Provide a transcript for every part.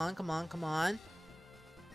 on, come on, come on.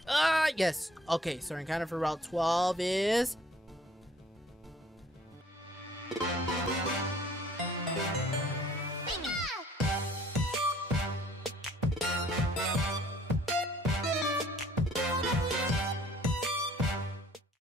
Ah, yes. Okay, so encounter for Route 12 is...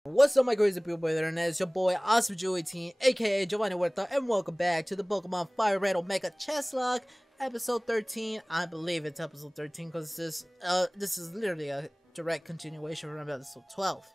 What's up my crazy people boy there and it's your boy Awesome Geo 18 aka Giovanni Huerta and welcome back to the Pokemon Fire Red Omega Chesslocke episode 13 I believe it's episode 13 because this uh this is literally a direct continuation from episode 12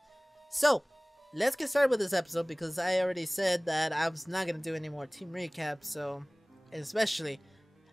so let's get started with this episode because I already said that I was not gonna do any more team recaps so especially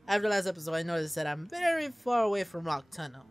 after last episode I noticed that I'm very far away from Rock Tunnel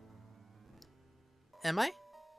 am I?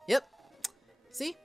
Yep see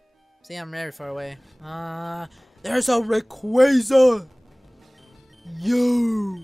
See, I'm very far away. Uh, there's a Rayquaza! Yo!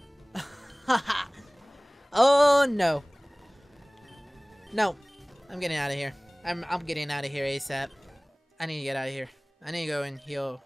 oh, no. No. I'm getting out of here. I'm, I'm getting out of here ASAP. I need to get out of here. I need to go and heal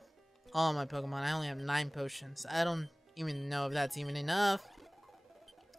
all my Pokemon. I only have 9 potions. I don't even know if that's even enough.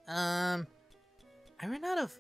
Um, I ran out of...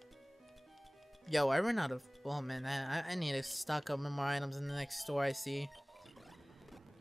Yo, I ran out of Oh, man, I, I need to stock up more items in the next store I see.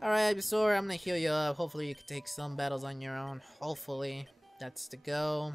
Alright, Ivysaur, I'm gonna heal you up. Hopefully you can take some battles on your own. Hopefully. That's the go.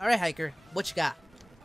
Alright, Hiker. What you got?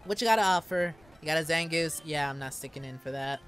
What you got to offer? You got a Zangoose? Yeah, I'm not sticking in for that.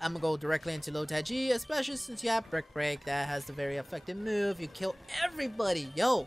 I'm gonna go directly into Low-Taiji, especially since you have Brick Break. That has the very effective move. You kill everybody. Yo,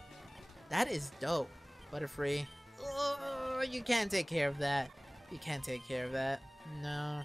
that is dope. Butterfree. Oh, you can't take care of that. You can't take care of that. No.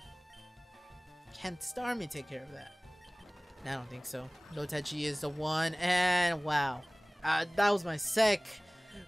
Can't Starmie take care of that? I don't think so. Low-Taiji is the one, and wow. Uh, that was my sec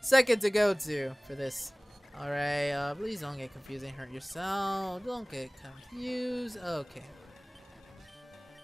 second to go to for this. Alright, uh, please don't get confused and hurt yourself. Don't get confused. Okay.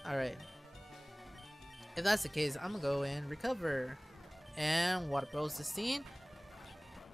Alright. If that's the case, I'm gonna go and recover. And Water Bros the scene.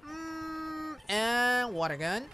Mm, and Water Gun.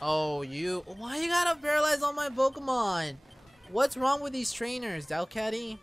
Oh, you. Why you gotta paralyze all my Pokemon? What's wrong with these trainers, Delcatty?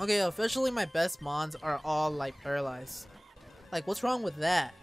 Okay, officially my best mons are all like paralyzed. Like, what's wrong with that?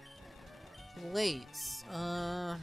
Please. Uh,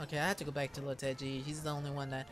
okay, I have to go back to Loteji. He's the only one that...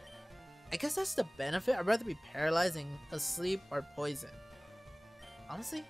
I guess that's the benefit. I'd rather be paralyzing, asleep, or poison. Honestly,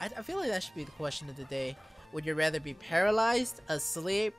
I, I feel like that should be the question of the day. Would you rather be paralyzed, asleep,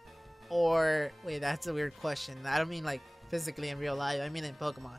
or, wait, that's a weird question. I don't mean like physically in real life, I mean in Pokemon.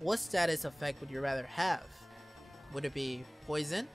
What status effect would you rather have? Would it be poison,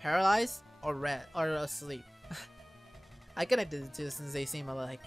paralyzed, or red, or asleep? I connected the two since they seem alike.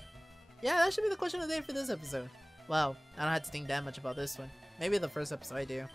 Yeah, that should be the question of the day for this episode. Wow, I don't have to think that much about this one. Maybe the first episode I do.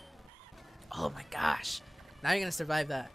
Oh my gosh. Now you're gonna survive that.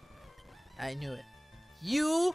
I knew it. You!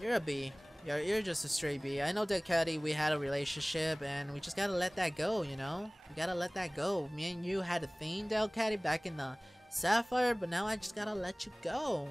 You're a bee. You're, you're just a stray bee. I know that Caddy, we had a relationship and we just gotta let that go, you know? We gotta let that go. Me and you had a thing, Delcatty, back in the Sapphire, but now I just gotta let you go.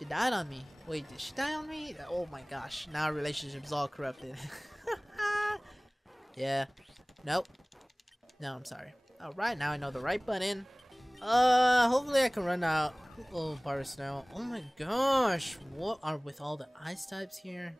You died on me. Wait, did she die on me? Oh my gosh. Now our relationship's all corrupted. yeah. Nope. No, I'm sorry. Alright, now I know the right button. Uh, hopefully I can run out Oh, bar snow. Oh my gosh. What are with all the ice types here?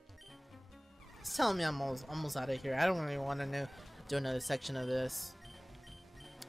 It's telling me I'm almost, almost out of here. I don't really want to know, do another section of this.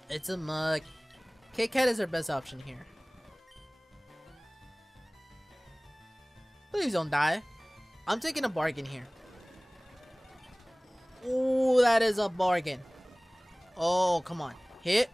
It's a mug. K-Cat is our best option here. Please don't die. I'm taking a bargain here. Ooh, that is a bargain. Oh, come on. Hit.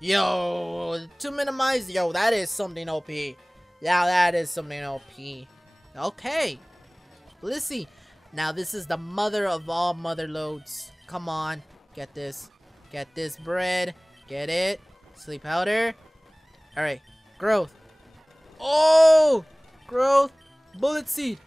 Yo, to minimize, yo, that is something OP. Yeah, that is something OP. Okay. Lissy. Now, this is the mother of all mother loads. Come on. Get this. Get this bread. Get it. Sleep powder. Alright. Growth. Oh! Growth. Bullet seed.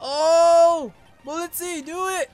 Oh! Bullet seed. Do it.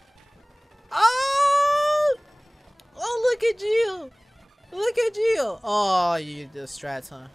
Oh! Oh, look at Geo! Look at Geo. Oh, you the strats, huh?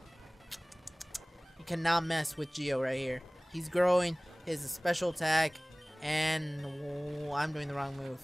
You cannot mess with Geo right here. He's growing his special attack, and whoa, I'm doing the wrong move.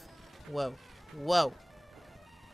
Whoa. Whoa.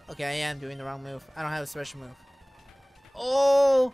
Okay, I am doing the wrong move. I don't have a special move. Oh!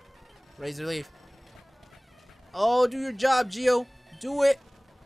Razor Leaf. Oh, do your job, Geo. Do it.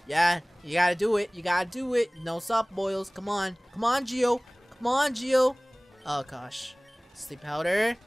Yeah, you gotta do it. You gotta do it. No soft boils. Come on. Come on, Geo. Come on, Geo. Oh, gosh. Sleep powder.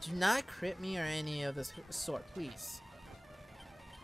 Do not crit me or any of this sort, please.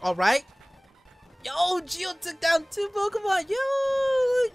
Alright. Yo, Geo took down two Pokemon. Yo!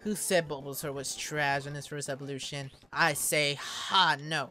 Who said Bulbasaur was trash in his first evolution? I say, ha, no.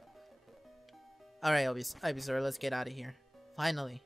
Alright, Ivysaur, let's get out of here. Finally.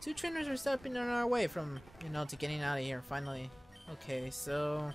Two trainers are stepping in our way from, you know, to getting out of here, finally. Okay, so...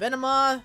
Venomoth!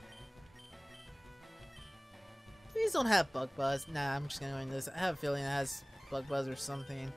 Please don't have Bug Buzz. Nah, I'm just gonna go in this. I have a feeling it has Bug Buzz or something.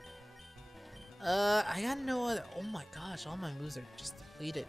Uh, I got no other- Oh my gosh, all my moves are just depleted.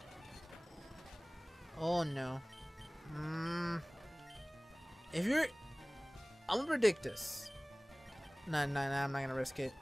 Oh no. Hmm. If you're... I'm gonna predict this. Nah, nah, nah, I'm not gonna risk it.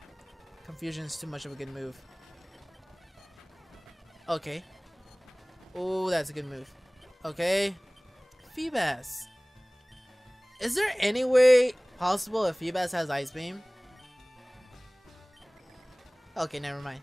Confusion is too much of a good move. Okay. Oh, that's a good move. Okay. Feebas. Is there any way possible if Feebas has Ice Beam? Okay, never mind.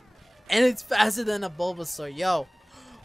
And it's faster than a Bulbasaur. Yo.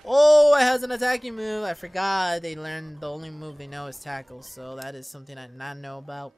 Oh, it has an attacking move. I forgot they learned the only move they know is Tackle. So that is something I did not know about.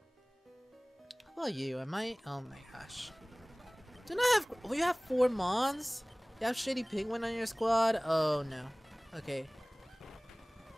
How about you? Am I? Oh my gosh. Do not have. Oh, you have four Mons? You have Shady Penguin on your squad? Oh no. Okay.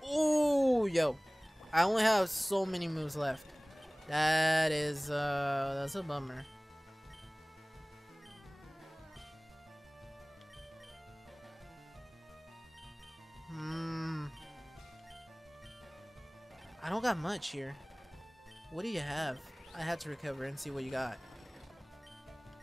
Oh, yo. I only have so many moves left. That is, uh, that's a bummer. Hmm. I don't got much here. What do you have? I had to recover and see what you got.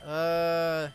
Uh,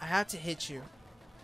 I have to hit you.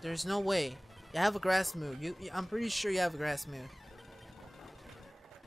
There's no way. You have a grass move. You, I'm pretty sure you have a grass move.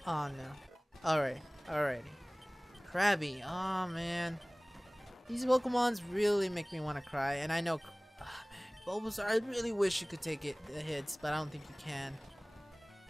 Oh no. Alright, alrighty. Krabby. Oh man. These Pokemons really make me want to cry, and I know. Man, Bulbasaur. I really wish you could take it the hits, but I don't think you can.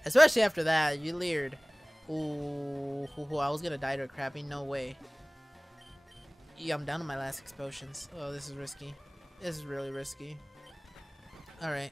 Especially after that, you leered. Ooh, I was gonna die to a Krabby. No way. Yeah, I'm down to my last explosions. Oh, this is risky. This is really risky. Alright.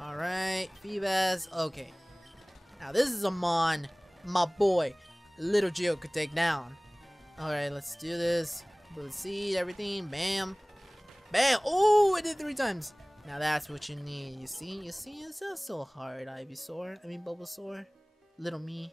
Alright, Feebas. Okay. Now this is a Mon my boy Little Geo could take down. Alright, let's do this. Bullet seed, everything. Bam. Bam. Oh, I did three times. Now that's what you need. You see? You see? It's not so hard, Ivysaur. I mean, Bulbasaur. Little me.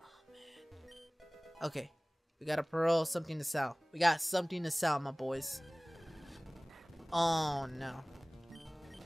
Oh, man. Okay. We got a pearl, something to sell. We got something to sell, my boys. Oh, no.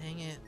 Dang it.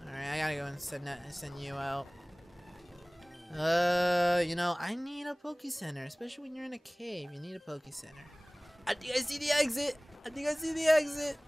Alright, I gotta go and send, that, send you out. Uh, you know, I need a Poke Center, especially when you're in a cave. You need a Poke Center. I think I see the exit. I think I see the exit.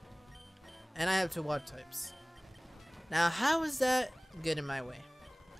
And I have two water types. Now, how is that good in my way?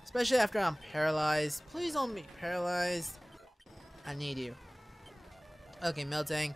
Especially after I'm paralyzed. Please don't be paralyzed. I need you. Okay, Miltank.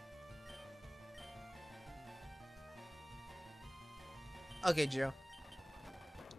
Okay, Joe.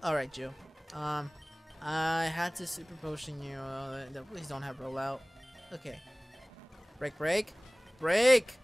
Alright, Joe. Um, I had to super potion you. Uh, please don't have rollout. Okay. Break, break. Break!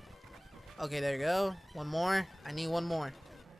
Okay, there you go. One more. I need one more.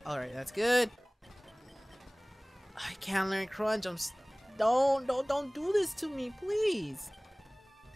Alright, that's good. I can't learn crunch. I'm don't don't don't do this to me, please.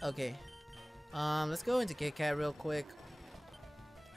Okay. Um, let's go into Kit Kat real quick.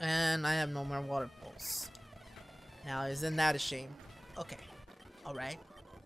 And I have no more water pulse. Now, isn't that a shame? Okay. Alright.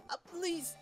Uh, please.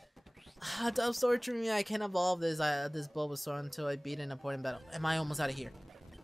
Uh, torturing me. I can't evolve this uh, this Bulbasaur until I beat an important battle. Am I almost out of here?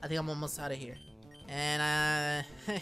I think I'm almost out of here. And, uh...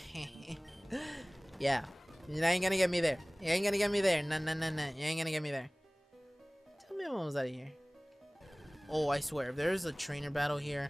yeah. You ain't gonna get me there. You ain't gonna get me there. No, no, no, no. You ain't gonna get me there. Tell me I'm almost out of here. Oh, I swear. If there's a trainer battle here,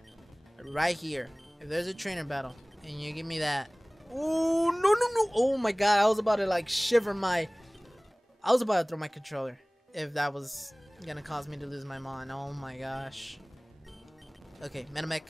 right here, if there's a trainer battle, and you give me that. Oh, no, no, no. Oh, my God. I was about to, like, shiver my... I was about to throw my controller if that was gonna cause me to lose my mind. Oh my gosh. Okay, Metamech.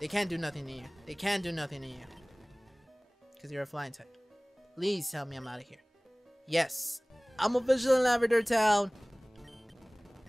They can't do nothing to you. They can't do nothing to you. Because you're a flying type. Please tell me I'm out of here. Yes. I'm official in Lavender Town.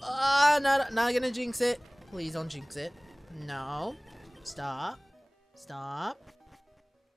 Ah, uh, not, not gonna jinx it. Please don't jinx it. No. Stop. Stop.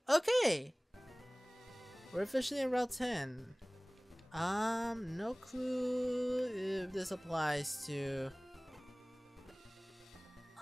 Okay. We're officially in Route 10. Um, no clue if this applies to...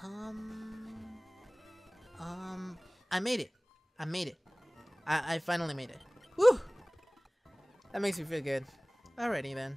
Um... Um... I made it. I made it. I, I finally made it. Woo! That makes me feel good. Alrighty then.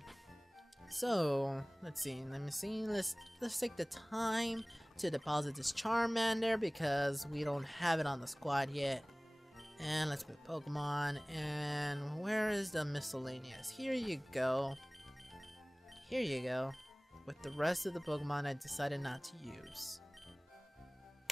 So, let's see, let me see, let's, let's take the time to deposit this Charmander because we don't have it on the squad yet. And let's put Pokemon, and where is the miscellaneous? Here you go. Here you go. With the rest of the Pokemon I decided not to use.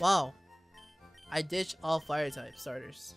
Wow. I ditched all fire type starters.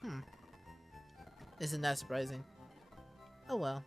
Hmm. Isn't that surprising? Oh well.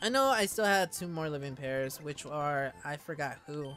I know I still had two more living pairs, which are, I forgot who.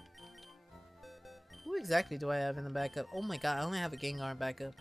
Who exactly do I have in the backup? Oh my god, I only have a Gengar backup.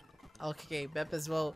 Okay, Beppis, well,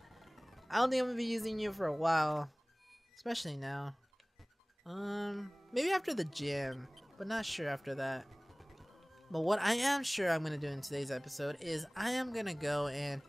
I don't think I'm gonna be using you for a while. Especially now. Um, maybe after the gym, but not sure after that. But what I am sure I'm gonna do in today's episode is I am gonna go and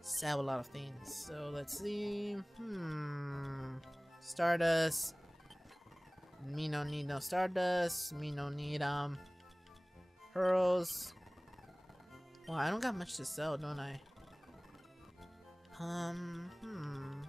sell a lot of things. So let's see. Hmm. Stardust. Me no need no Stardust. Me no need um pearls. Well, I don't got much to sell, don't I? Um, hmm.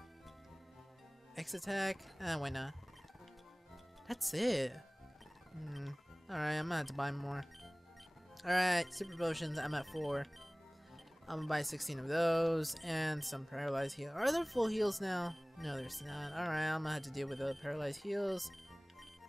X attack? Eh, why not? That's it. Hmm. Alright, I'm gonna have to buy more. Alright, super potions, I'm at 4. I'm gonna buy 16 of those, and some paralyzed heal. Are there full heals now? No, there's not. Alright, I'm gonna have to deal with the paralyzed heals.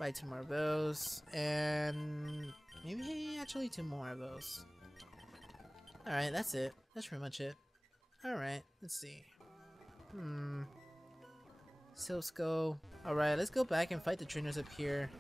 Buy two more of those, and maybe actually two more of those. Alright, that's it. That's pretty much it. Alright, let's see. Hmm. Silph Alright, let's go back and fight the trainers up here.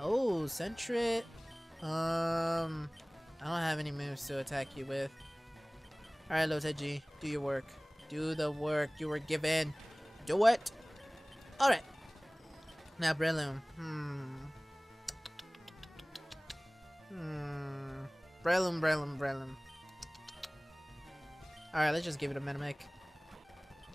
Oh, Sentret. Um, I don't have any moves to attack you with. Alright, Loteji, do your work. Do the work you were given. Do it! Alright. Now, Breloom. Hmm. Hmm. Breloom, Breloom, Breloom. Alright, let's just give it a Medic.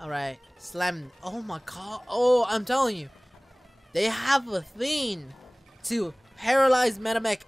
Alright, Slam. Oh my god. Oh, I'm telling you. They have a thing to paralyze Medic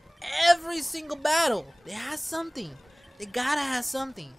every single battle. They have something. They gotta have something.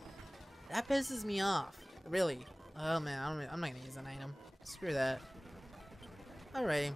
That pisses me off. Really. Oh man, I am not gonna use an item. Screw that. Alright.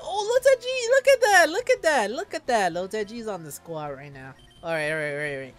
Oh, Loteji, look at that, look at that, look at that. Loteji's on the squad right now. Alright, alright, alright, alright.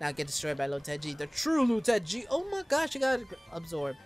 Not get destroyed by Loteji, the true Loteji. Oh my gosh, you got absorbed.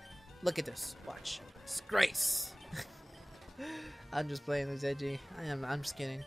Look at this. Watch. Disgrace. I'm just playing Loteji. I am. I'm just kidding.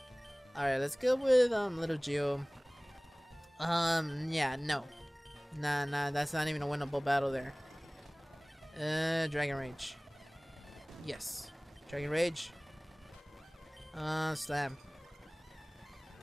All right, let's go with um little Geo. Um, yeah, no, nah, nah. That's not even a winnable battle there. Uh, Dragon Rage. Yes, Dragon Rage. Uh, Slam.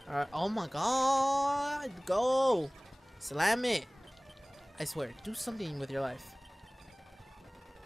Alright, oh my god, go! Slam it! I swear, do something with your life.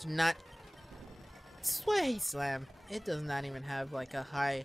Do not... Sway slam. It does not even have like a high,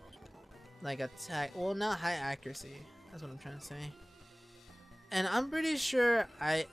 like attack. Well, not high accuracy. That's what I'm trying to say. And I'm pretty sure I...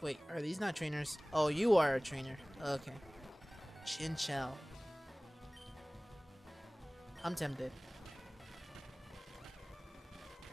Wait, are these not trainers? Oh, you are a trainer. Okay. Chinchou. I'm tempted.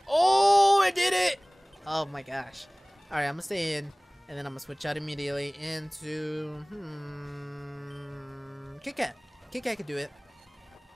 Oh, I did it! Oh my gosh. Alright, I'm gonna stay in, and then I'm gonna switch out immediately into, hmm, Kit Kat. Kit Kat could do it.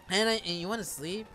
And, I, and you wanna sleep?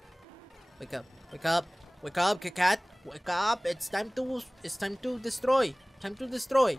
Wake up. Wake up. Wake up, Kit Kat. Wake up. It's time to, it's time to destroy. Time to destroy.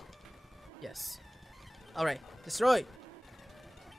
Yes. Alright. Destroy.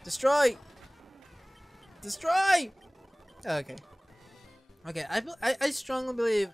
Destroy. Destroy! Okay. Okay, I, I, I strongly believe...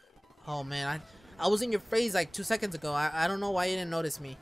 Oh, man, I... I was in your face like two seconds ago. I, I don't know why you didn't notice me.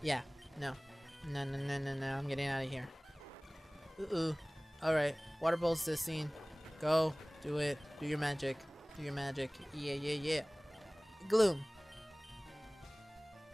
Yeah, no. No, no, no, no, no. I'm getting out of here. Uh-uh. Ooh, Alright, water balls this scene. Go, do it. Do your magic. Do your magic. Yeah, yeah, yeah. Gloom.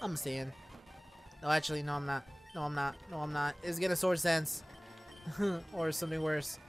I'm staying. No, actually, no, I'm not. No, I'm not. No, I'm not. It's gonna sword sense. or something worse.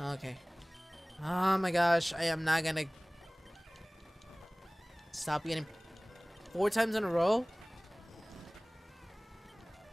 Okay. Oh my gosh, I am not gonna Stop getting four times in a row?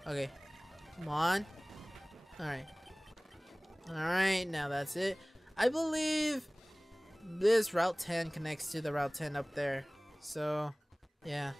Okay. Come on. Alright. Alright, now that's it. I believe this Route 10 connects to the Route 10 up there. So, yeah.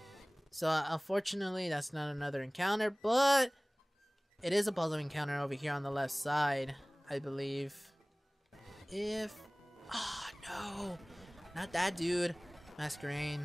So, uh, unfortunately, that's not another encounter, but it is a puzzle encounter over here on the left side, I believe. If... Oh, no! Not that dude. Masquerain.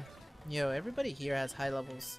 Yo, everybody here has high levels.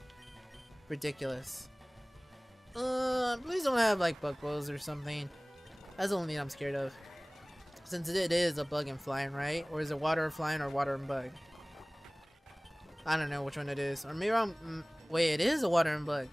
Ridiculous. Uh, please don't have, like, bug buzz or something. That's the only thing I'm scared of. Since it is a bug and flying, right? Or is it water and flying or water and bug? I don't know which one it is. Or maybe I'm... Mm, wait, it is a water and bug.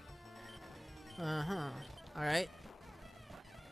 Uh-huh. Alright.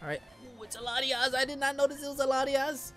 Alright. Ooh, it's a Latias. I did not notice it was a Latias.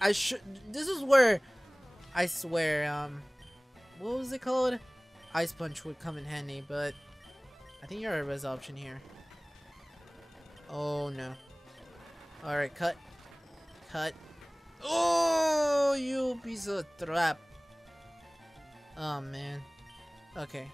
I should... This is where... I swear, um... What was it called? Ice Punch would come in handy, but... I think you're a res option here. Oh, no. Alright, cut. Cut. Oh, you piece of trap. Oh, man. Okay.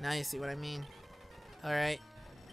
Now you see what I mean. Alright.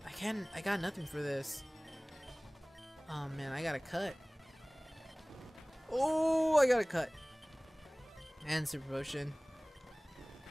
I can't- I got nothing for this. Oh, man, I gotta cut. Oh, I got a cut. And super potion.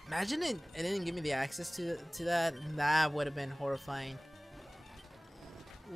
Imagine it, it didn't give me the access to to that. That would have been horrifying.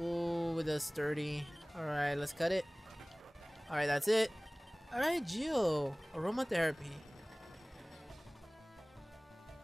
Ooh, with a sturdy. Alright, let's cut it. Alright, that's it. Alright, Geo. Aromatherapy.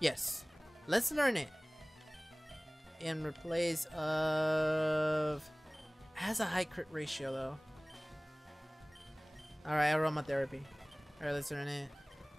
Yes. Let's learn it. In replace of... has a high crit ratio though. Alright, aromatherapy. Alright, let's learn it.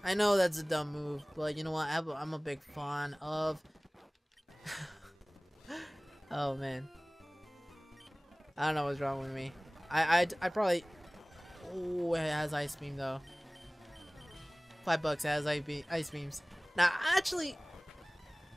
I know that's a dumb move, but you know what? I'm a big fan of... oh man. I don't know what's wrong with me. I I, I probably. Oh, it has ice beam though. Five bucks has ice, be ice beams. Now, actually,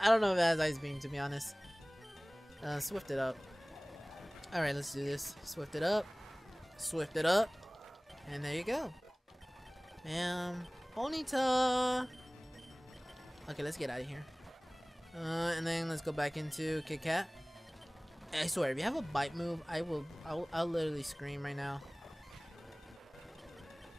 I don't know if it has ice beam to be honest. Uh, swift it up. All right, let's do this. Swift it up. Swift it up. And there you go. Um, Ponyta. Okay, let's get out of here. Uh, and then let's go back into Kit Kat. I swear, if you have a bite move, I will, I'll, I'll literally scream right now.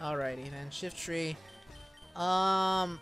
Alrighty then, Shiftry. Um,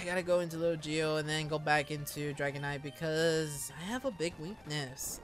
I gotta go into Little Geo and then go back into Dragonite because I have a big weakness.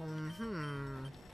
Um, hmm.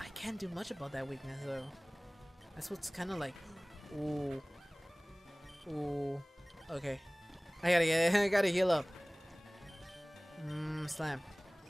I can't do much about that weakness though. That's what's kind of like, ooh, ooh. Okay, I gotta get, I gotta heal up. Mmm, slam.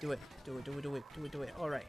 Do it. Do it, do it, do it, do it, do it. Alright.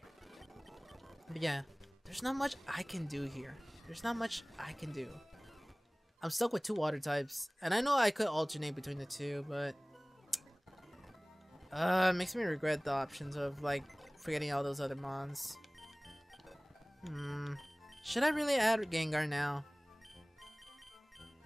But yeah, there's not much I can do here. There's not much I can do. I'm stuck with two water types. And I know I could alternate between the two, but... Uh, it makes me regret the options of, like, forgetting all those other mons. Hmm. Should I really add Gengar now?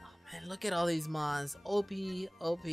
Oh man, look at all these mons. OP, OP,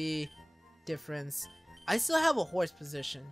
difference. I still have a horse position.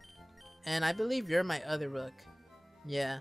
And I believe you're my other rook. Yeah.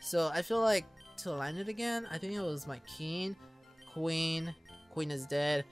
So I feel like to align it again, I think it was my king, queen, queen is dead.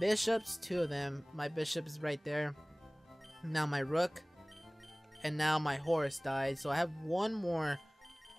Bishops, two of them. My bishop is right there. Now my rook. And now my horse died. So I have one more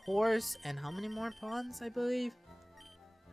horse and how many more pawns, I believe?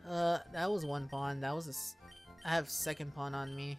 Uh, that was one pawn. That was a... I have second pawn on me.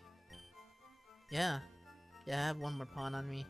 Yeah, yeah, I have one more pawn on me.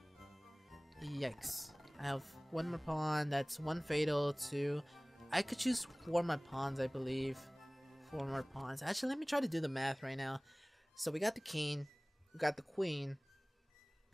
Yikes. I have one more pawn, that's one fatal, two. I could choose four more pawns, I believe. Four more pawns. Actually, let me try to do the math right now. So we got the king, we got the queen.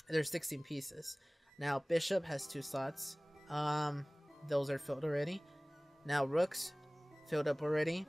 There's 16 pieces. Now, bishop has two slots. Um, those are filled already. Now, rooks, filled up already.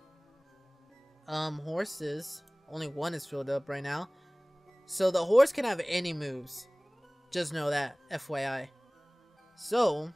Um, horses, only one is filled up right now. So the horse can have any moves. Just know that, FYI. So,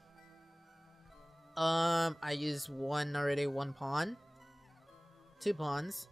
um, I used one already, one pawn. Two pawns.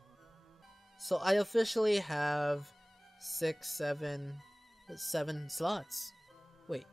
So I officially have six, seven, seven slots. Wait.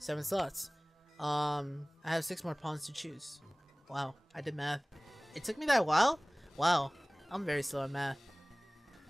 Seven slots. Um, I have six more pawns to choose. Wow, I did math. It took me that while? Wow, I'm very slow at math.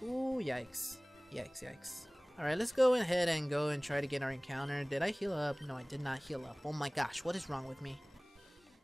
Ooh, yikes. Yikes, yikes. Alright, let's go ahead and go and try to get our encounter. Did I heal up? No, I did not heal up. Oh my gosh, what is wrong with me?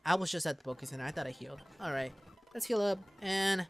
I was just at the Poké Center. I thought I healed. Alright, let's heal up and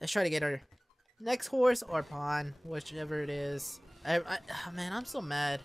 let's try to get our next horse or pawn, whichever it is. I, I oh man, I'm so mad.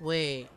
Wait.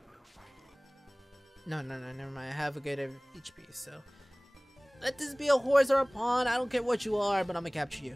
No, no, no, never mind. I have a good HP, so let this be a horse or a pawn. I don't care what you are, but I'm gonna capture you.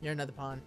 You're another pawn.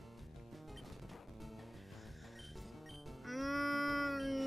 Mm,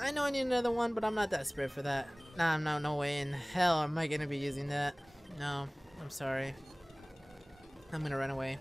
I know I need another one, but I'm not desperate for that. Nah, no, no way in hell am I gonna be using that. No, I'm sorry. I'm gonna run away.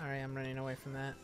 Alright, I'm running away from that.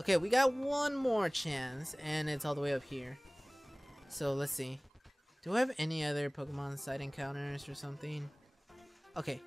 Okay, we got one more chance, and it's all the way up here. So, let's see. Do I have any other Pokemon side encounters or something? Okay,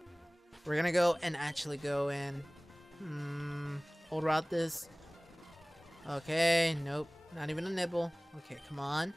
we're gonna go and actually go and... Hmm... Hold route this. Okay, nope. Not even a nibble. Okay, come on.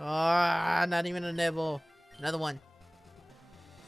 Ah, not even a nibble. Another one.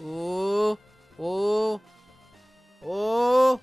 Ooh. Ooh. Ooh.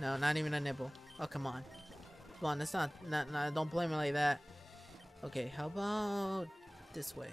No, not even a nibble. Oh, come on. Come on, that's not, not, not, don't blame me like that. Okay, how about this way?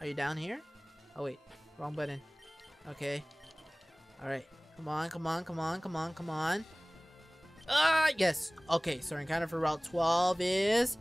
Are you down here? Oh, wait. Wrong button. Okay. Alright. Come on, come on, come on, come on, come on. Ah, yes. Okay, so encounter for Route 12 is...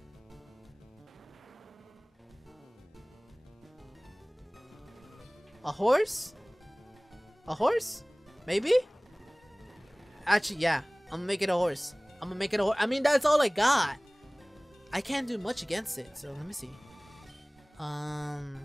A horse? A horse? Maybe? Actually, yeah. I'm gonna make it a horse. I'm gonna make it a horse. I mean, that's all I got. I can't do much against it, so let me see. Um...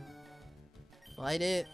Fight it.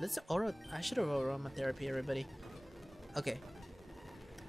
Let's aura... I should have aromatherapy, everybody. Okay,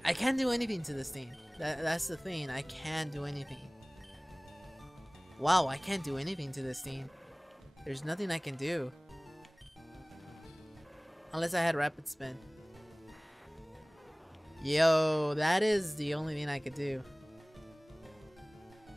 I can't do anything to this thing. That, that's the thing. I can't do anything. Wow, I can't do anything to this thing. There's nothing I can do. Unless I had rapid spin. Yo, that is the only thing I could do.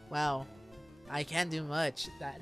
Wow. I can't do much. That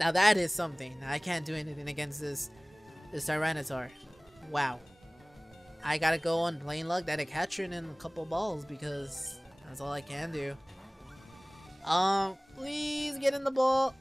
Now that is something. I can't do anything against this this Tyranitar. Wow. I gotta go on plain luck that I catch it in a couple balls because that's all I can do. Um, please get in the ball.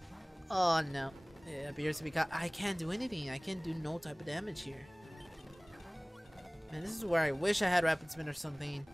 Oh no, it appears to be caught. I can't do anything. I can't do no type of damage here. Man, this is where I wish I had rapid spin or something.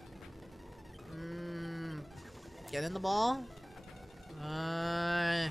Mm, get in the ball. Uh,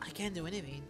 I can't do anything.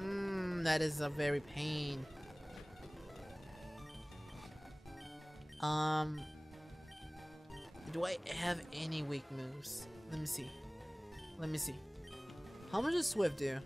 Mmm, that is a very pain. Um, do I have any weak moves? Let me see. Let me see. How much does Swift do?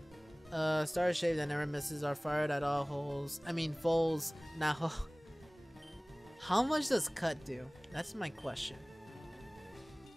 Uh, Star Shape that never misses are fired at all holes. I mean, foals, ho How much does Cut do? That's my question.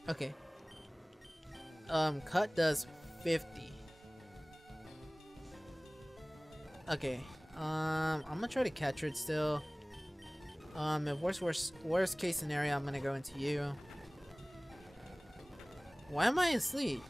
Okay. Um, Cut does 50. Okay. Um, I'm gonna try to catch it still. Um, if worst worst worst case scenario, I'm gonna go into you. Why am I asleep?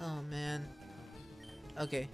Oh man. Okay.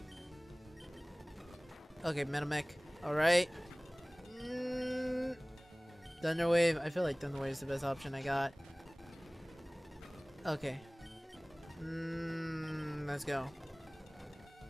Okay, Metamech. Alright. Mm, Thunderwave. I feel like Thunderwave is the best option I got. Okay. Mm, let's go.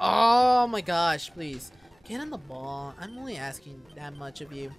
Oh my gosh, please. Get on the ball. I'm only asking that much of you.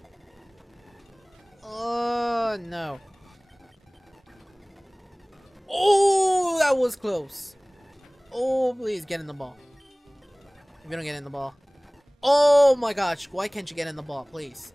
Oh, no. Oh, that was close. Oh, please get in the ball. If you don't get in the ball. Oh my gosh, why can't you get in the ball, please?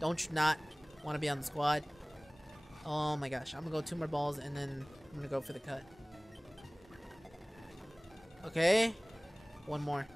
Don't you not want to be on the squad? Oh my gosh, I'm gonna go two more balls and then I'm gonna go for the cut. Okay, one more.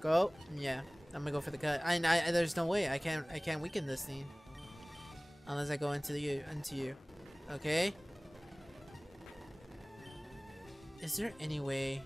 Go. Yeah. I'm gonna go for the cut. I, I, there's no way. I can't, I can't weaken this thing. Unless I go into you, into you. Okay. Is there any way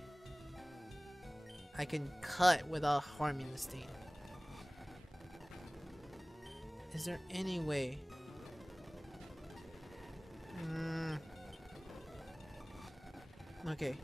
I can cut without harming this thing? Is there any way? Hmm. Okay.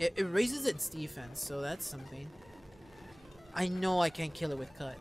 It, it raises its defense, so that's something. I know I can't kill it with cut.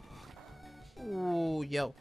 Ooh, yo.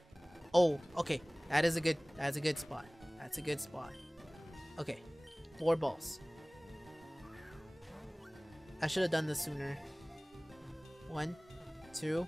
Oh, okay. That is a good, that's a good spot. That's a good spot. Okay. Four balls. I should have done this sooner. One, two,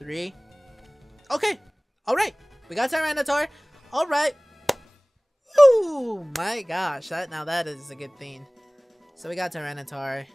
three. Okay. All right. We got Tyranitar. All right. Oh my gosh. That now that is a good thing. So we got Tyranitar.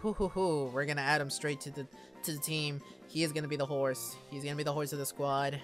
Hoo hoo hoo. We're gonna add him straight to the to the team. He is gonna be the horse. He's gonna be the horse of the squad.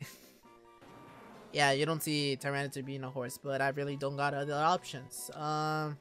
yeah, you don't see Tyranitar being a horse, but I really don't got other options. Um,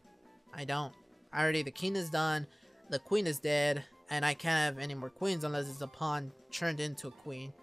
I don't. I Already the king is done, the queen is dead, and I can't have any more queens unless it's a pawn turned into a queen.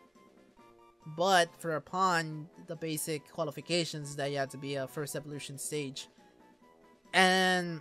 But for a pawn, the basic qualifications is that you have to be a first evolution stage. And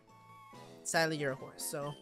sadly you're a horse, so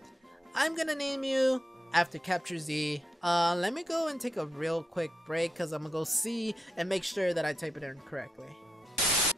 I'm gonna name you after CaptureZ. Uh, let me go and take a real quick break because I'm gonna go see and make sure that I type it in correctly.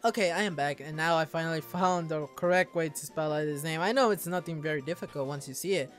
Okay, I am back, and now I finally found the correct way to spell out his name. I know it's nothing very difficult once you see it,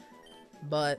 but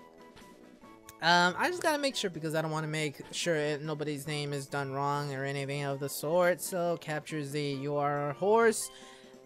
um, I just gotta make sure because I don't want to make sure nobody's name is done wrong or anything of the sort. So, CaptureZ, you are a horse.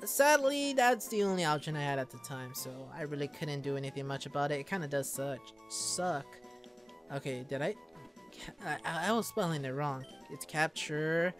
Sadly, that's the only option I had at the time, so I really couldn't do anything much about it. It kind of does suck. Suck. Okay, did I? I, I was spelling it wrong. It's capture.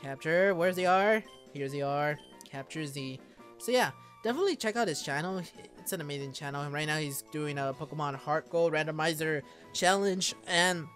Capture. Where's the R? Here's the R. CaptureZ. So yeah, definitely check out his channel. It's an amazing channel. And Right now he's doing a Pokemon Heart Gold Randomizer Challenge. And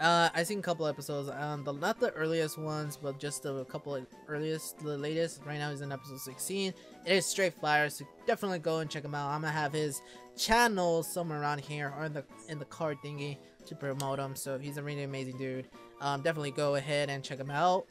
uh, I seen a couple episodes. Um, the not the earliest ones, but just a couple of earliest, the latest. Right now he's in episode 16. It is straight fire, so definitely go and check him out. I'm gonna have his channel somewhere around here or in the in the card thingy to promote him. So he's a really amazing dude. Um, definitely go ahead and check him out.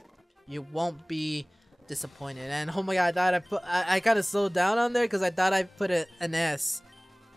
You won't be disappointed. And oh my god, I thought I put I, I kind of slowed down on there because I thought I put it an S.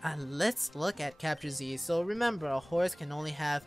And let's look at CaptureZ. So remember, a horse can only have.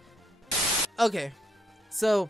Okay, so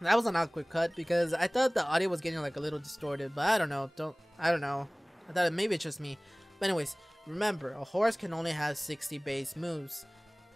that was an awkward cut because I thought the audio was getting like a little distorted, but I don't know. Don't I don't know. I thought maybe it's just me. But anyways, remember, a horse can only have 60 base moves.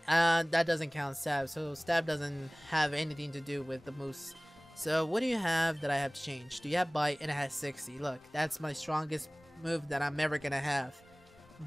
And that doesn't count stab, so stab doesn't have anything to do with the moves so what do you have that I have to change? Do you have bite and it has 60? Look, that's my strongest move that I'm ever gonna have.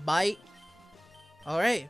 Bite. Alright.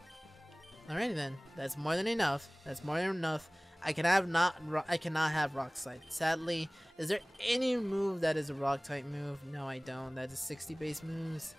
Alright then. That's more than enough. That's more than enough. I can have not I cannot have rock slide. Sadly, is there any move that is a rock type move? No, I don't. That is 60 base moves.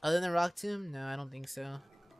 Other than rock tomb? No, I don't think so.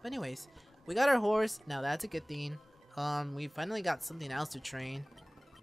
But anyways, we got our horse. Now that's a good thing. Um, we finally got something else to train.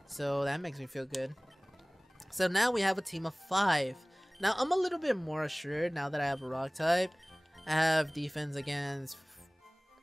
So that makes me feel good. So now we have a team of five. Now I'm a little bit more assured now that I have a rock type. I have defense against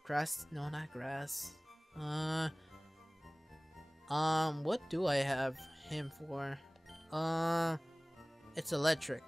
grass. No, not grass. Uh, um, what do I have him for? Uh, it's electric.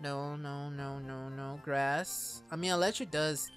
No, no, no, no, no. Grass. I mean, electric does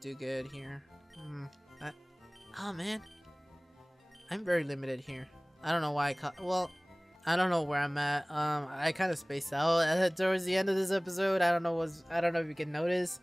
do good here. Hmm. I, oh man, I'm very limited here. I don't know why I. Well, I don't know where I'm at. Um, I kind of spaced out towards the end of this episode. I don't know what's. I don't know if you can notice.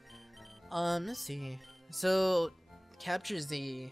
Um, let's see. So, captures the.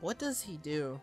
What does he do?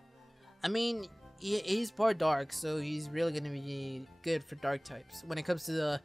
I mean, he, he's part dark, so he's really gonna be good for dark types. When it comes to the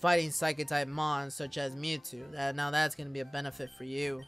fighting psychic type mons such as Mewtwo, that now that's gonna be a benefit for you.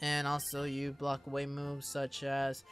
And also, you block away moves such as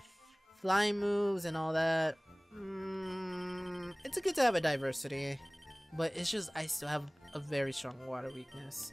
flying moves and all that. Mm, it's a good to have a diversity, but it's just I still have a very strong water weakness.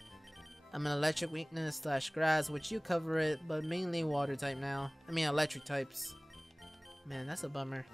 I'm an electric weakness slash grass, which you cover it, but mainly water type now. I mean electric types. Man, that's a bummer.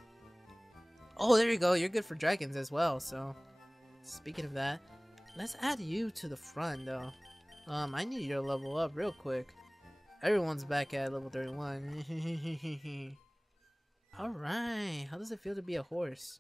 Oh, there you go. You're good for dragons as well, so... Speaking of that, let's add you to the front, though. Um, I need you to level up real quick. Everyone's back at level 31. Alright, how does it feel to be a horse?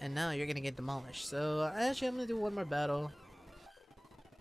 And now you're gonna get demolished. So, actually, I'm gonna do one more battle.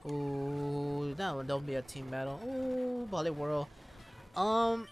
Ooh, no, don't be a team battle. Ooh, Whirl. Um,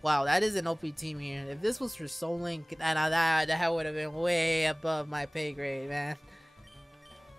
wow, that is an OP team here. If this was for Soul Link, that, that, that would have been way above my pay grade, man.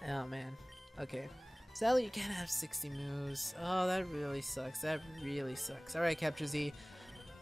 Oh, man. Okay. Sadly, you can't have 60 moves. Oh, that really sucks. That really sucks. Alright, CaptureZ.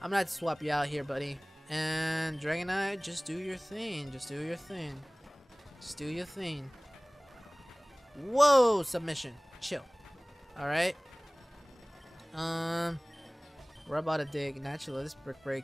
I'm gonna swap you out here, buddy. And Dragonite, just do your thing. Just do your thing. Just do your thing. Whoa, submission. Chill. Alright. Um, we're about to dig. Naturally, let's brick break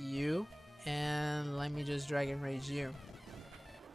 you. And let me just Dragon Rage you.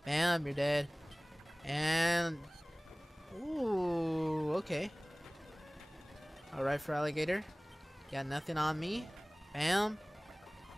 Bam, you're dead. And... Ooh, okay. Alright Feraligatr. Got nothing on me. Bam.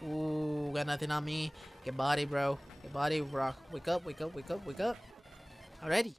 Ooh, got nothing on me. Get body, bro. Get body, rock. Wake up, wake up, wake up, wake up. Already.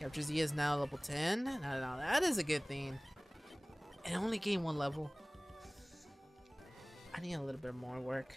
CaptureZ is now level 10. Now, now that is a good thing. And only gained one level. I need a little bit more work.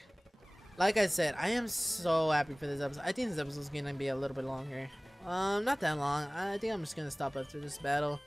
Like I said, I am so happy for this episode. I think this episode is gonna be a little bit longer. Um, not that long. I think I'm just gonna stop after this battle.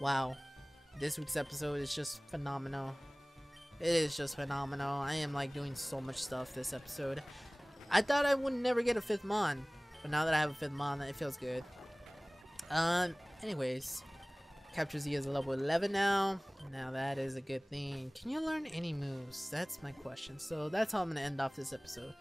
Wow. This week's episode is just phenomenal. It is just phenomenal. I am like doing so much stuff this episode. I thought I would never get a fifth mon. But now that I have a fifth mon, it feels good. Um, anyways. CaptureZ is level 11 now. Now that is a good thing. Can you learn any moves? That's my question. So that's how I'm to end off this episode.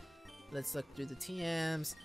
Let's look through the TMs.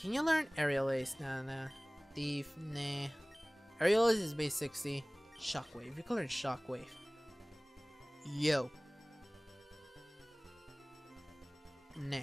Can you learn Aerial Ace? Nah, nah. Thief, nah. Aerial Ace is base 60. Shockwave. You can learn Shockwave. Yo. Nah.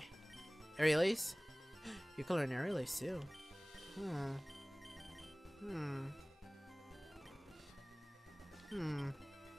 Aerial You can learn Aerial Ace too. Hmm. Hmm. Hmm.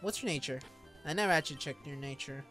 What's your nature? I never actually checked your nature.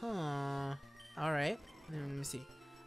Huh. Alright. Let me see.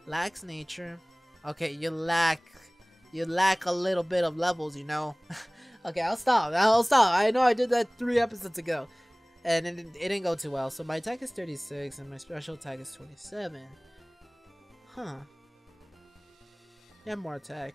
Lax nature. Okay, you lack... You lack a little bit of levels, you know? okay, I'll stop. I'll stop. I know I did that three episodes ago. And it, it didn't go too well. So my attack is 36 and my special attack is 27. Huh. Yeah, more attack.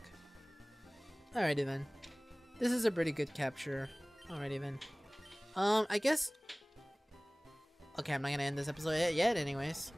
Alrighty then. This is a pretty good capture. Alrighty then. Um, I guess... Okay, I'm not gonna end this episode yet, anyways.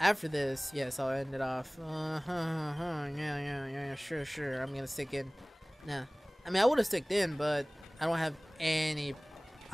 After this, yes, I'll end it off. Uh, huh, huh, huh, yeah, yeah, yeah, sure, sure, I'm gonna stick in. Nah. I mean, I would've sticked in, but I don't have any...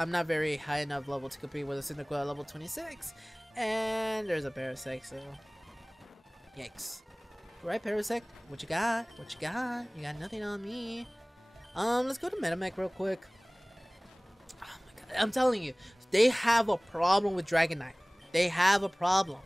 I'm not very high enough level to compete with a Cyndaquil at level 26. And there's a Parasect, so... Yikes. Right, Parasect? What you got? What you got? You got nothing on me. Um, let's go to Metamech real quick. Oh my god, I'm telling you, they have a problem with Dragonite. They have a problem.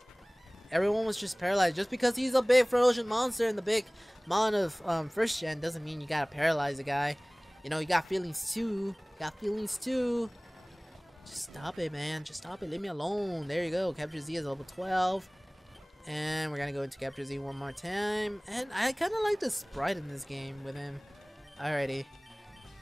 Everyone was just paralyzed. Just because he's a big ferocious monster and the big mon of um, first gen doesn't mean you gotta paralyze the guy. You know, you got feelings too. Got feelings too. Just stop it, man. Just stop it. Leave me alone. There you go. CaptureZ is level 12. And we're gonna go into CaptureZ one more time. And I kind of like the sprite in this game with him. Alrighty.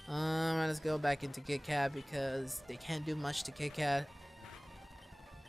Um, let's go back into Kit Kat because they can't do much to Kit Kat.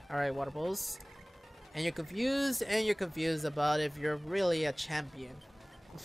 Alright, Water Pulse. And you're confused, and you're confused about if you're really a champion.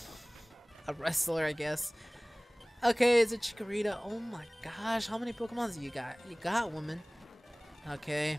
a wrestler, I guess. Okay, it's a Chikorita. Oh my gosh, how many Pokemons do you got? You got, woman. Okay.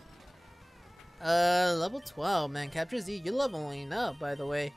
Uh, level 12, man. CaptureZ, you're leveling up, by the way.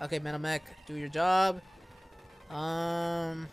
Okay, Metamech, do your job. Um...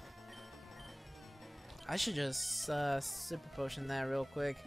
I should just uh, super potion that real quick.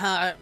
Uh,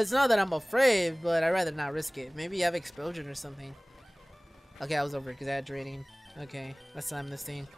it's not that I'm afraid, but I'd rather not risk it. Maybe you have explosion or something. Okay, I was over exaggerating. Okay, let's time this thing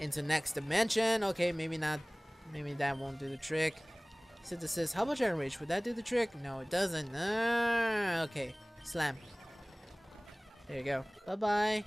into next dimension. Okay, maybe not. Maybe that won't do the trick. Synthesis. How about Iron Would that do the trick? No, it doesn't. Uh, okay, slam. There you go. Bye-bye.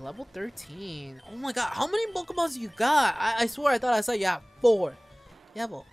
Level 13. Oh my god, how many Pokemons you got? I, I swear I thought I saw you have four. Well.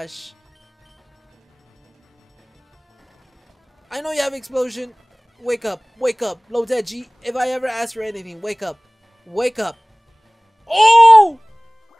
Gosh. I know you have explosion. Wake up. Wake up. Low dead G. If I ever ask for anything, wake up. Wake up. Oh!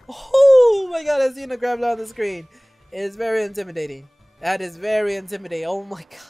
Oh my god, I seen a grab on the screen. It is very intimidating. That is very intimidating. Oh my gosh.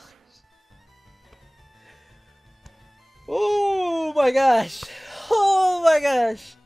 Oh my gosh. Oh my gosh.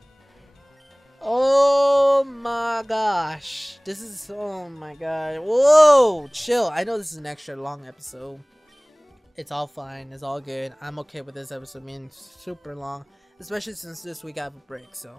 Oh my gosh. This is, oh my god. Whoa, chill. I know this is an extra long episode. It's all fine. It's all good. I'm okay with this episode being super long. Especially since this week I have a break, so.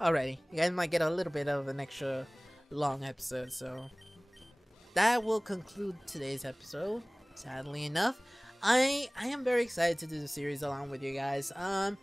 Alrighty. You guys might get a little bit of an extra long episode, so. That will conclude today's episode. Sadly enough. I I am very excited to do the series along with you guys. Um,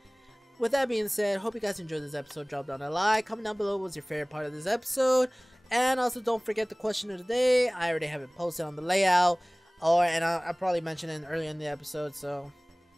with that being said, hope you guys enjoyed this episode. Drop down a like, comment down below what was your favorite part of this episode, and also don't forget the question of the day. I already have it posted on the layout, or and I, I probably mentioned it earlier in the episode. So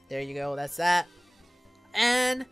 there you go. That's that, and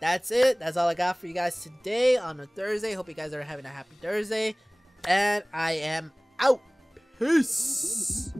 that's it. That's all I got for you guys today on a Thursday. Hope you guys are having a happy Thursday, and I am out. Peace.